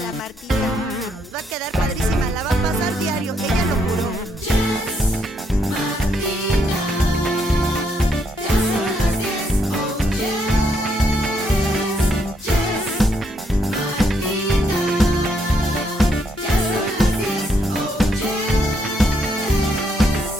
la Martita. Va a quedar padrísima, la va a pasar diario, ella lo juró.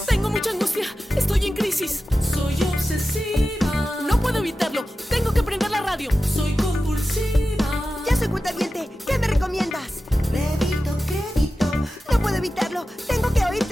Tengo mucha angustia, estoy en crisis. Soy obsesiva. No puedo evitarlo, tengo que prender la radio. Soy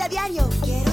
a diario.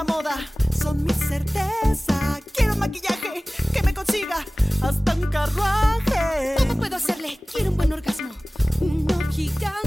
Moda son mi certeza. Quiero un maquillaje que me consiga hasta un carruaje. ¿Cómo puedo hacerle? Quiero un buen orgasmo. Uno gigante.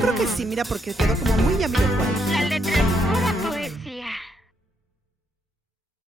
Creo que sí, mira, porque quedó como muy Yamiroquai. La letra